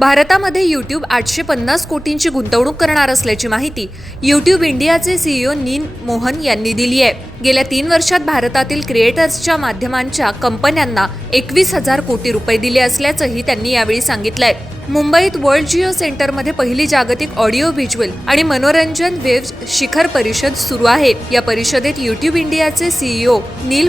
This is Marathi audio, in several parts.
भारतामध्ये यूट्यूब आठशे पन्नास कोटींची गुंतवणूक करणार असल्याची माहिती यूट्यूब इंडियाचे सीईओ नीन मोहन यांनी दिली आहे. गेल्या तीन वर्षात भारतातील क्रिएटर्सच्या माध्यमांच्या कंपन्यांना एकवीस हजार कोटी रुपये दिले असल्याचंही त्यांनी यावेळी सांगितलंय. मुंबईत वर्ल्ड जिओ सेंटरमध्ये पहिली जागतिक ऑडिओ व्हिज्युअल आणि मनोरंजन वेव्ह शिखर परिषद सुरू आहे. या परिषदेत युट्यूब इंडियाचे सीईओ नील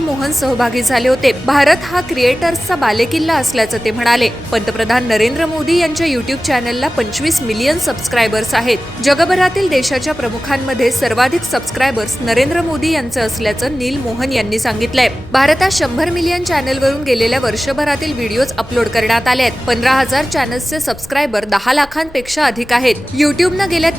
मोहन सहभागी झाले होते. भारत हा क्रिएटर्सचा बालेकिल्ला असल्याचं ते म्हणाले. पंतप्रधान नरेंद्र मोदी यांच्या युट्यूब चॅनलला पंचवीस मिलियन सबस्क्रायबर्स आहेत. जगभरातील देशाच्या प्रमुखांमध्ये सर्वाधिक सबस्क्रायबर्स नरेंद्र मोदी यांचं असल्याचं नील मोहन यांनी सांगितलंय. भारतात शंभर मिलियन चॅनलवरून गेलेल्या वर्षभरातील व्हिडिओज अपलोड करण्यात आले आहेत. पंधरा हजार चॅनल्सचे सबस्क्रायबर दहा लाखांपेक्षा अधिक आहेत. युट्यूबनं गेल्या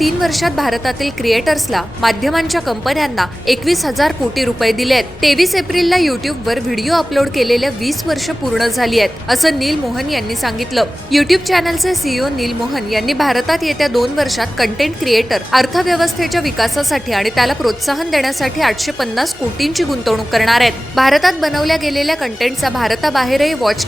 तीन वर्षात भारतातील क्रिएटर्सला माध्यमांच्या कंपन्यांना एकवीस हजार कोटी रुपये दिले आहेत. तेवीस एप्रिलला युट्यूबवर व्हिडिओ अपलोड केलेल्या वीस वर्ष पूर्ण झाली आहेत असं नील मोहन यांनी सांगितलं. युट्यूब चॅनलचे सीईओ नील मोहन यांनी भारतात येत्या दोन वर्षात कंटेंट क्रिएटर अर्थव्यवस्थेच्या विकासासाठी आणि त्याला प्रोत्साहन देण्यासाठी आठशे पन्नास कोटींची गुंतवणूक करणार आहेत. भारतात बनवल्या गेलेल्या कंटेंटचा भारताबाहेरही वॉच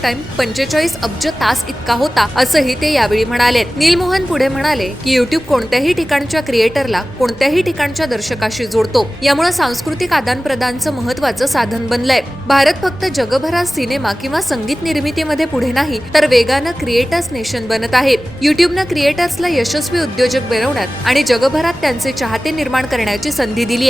टाइम पंचेचाळीस अब्ज तास इतका होता असंही ते यावेळी म्हणाले नीलमोहन पुढे म्हणाले की युट्यूब कोणत्याही ठिकाणच्या क्रिएटरला कोणत्याही ठिकाणच्या दर्शकाशी जोडतो. यामुळे सांस्कृतिक आदानप्रदानचं महत्वाचं साधन बनलंय. भारत फक्त जगभरात सिनेमा किंवा संगीत निर्मितीमध्ये पुढे नाही तर वेगानं क्रिएटर्स नेशन बनत आहे. युट्यूबनं क्रिएटर्सला यशस्वी उद्योजक बनवण्यात आणि जगभरात त्यांचे चाहते निर्माण करण्याची संधी दिली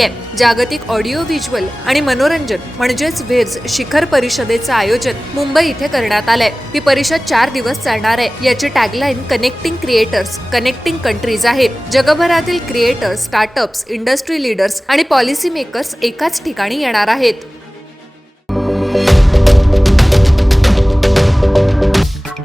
आहे. जागतिक ऑडिओ व्हिज्युअल आणि मनोरंजन म्हणजेच वेव्ज शिखर परिषदेचं आयोजन मुंबई इथे करण्यात आलंय. ही परिषद चार दिवस चालणार आहे याची tagline connecting creators connecting countries आहे. जगभरातील क्रिएटर्स स्टार्टअप्स इंडस्ट्री लीडर्स आणि पॉलिसी मेकर्स एकाच ठिकाणी येणार आहेत.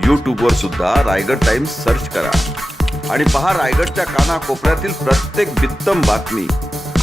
यूट्यूबवर सुद्धा रायगड टाइम्स सर्च करा. आणि पहा रायगडच्या कानाकोपऱ्यातील प्रत्येक बित्तम बातमी.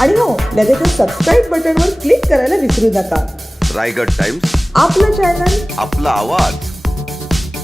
आणि हो लगेचच सबस्क्राईब बटनवर क्लिक करायला विसरू नका. रायगड टाइम्स आपलं चॅनल आपला आवाज.